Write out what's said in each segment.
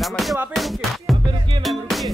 हिला वहाँ पे रुकिए वहाँ पे रुकिए मैम रुकिए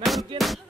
मैम रुकिए मैम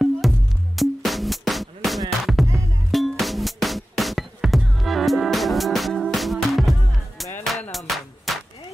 मैं ना नाम मैम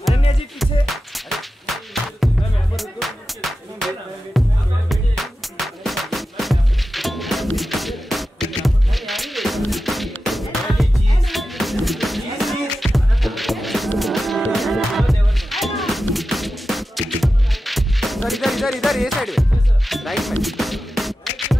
अनन्या जी पीछे मैम यहाँ पर रुको इधर ये साइड में राइट में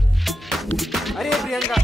अरे प्रियंका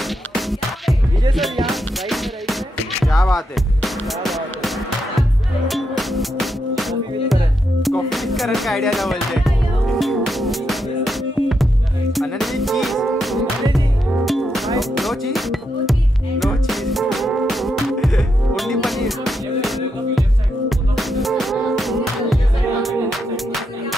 विजय सर यहाँ राइट में राइट में क्या बात है? कॉफ़ी विद करण करण का आइडिया था बोलते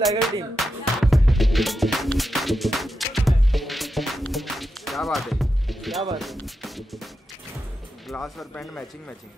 लाइगर टीम। क्या बात है? क्या बात है? ग्लास और paint matching matching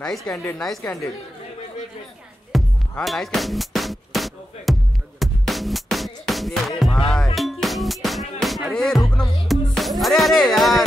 nice candidate nice candidate हाँ नाइस कैंडिडेट भाई। अरे रुक ना। अरे अरे यार।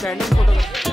チャイニー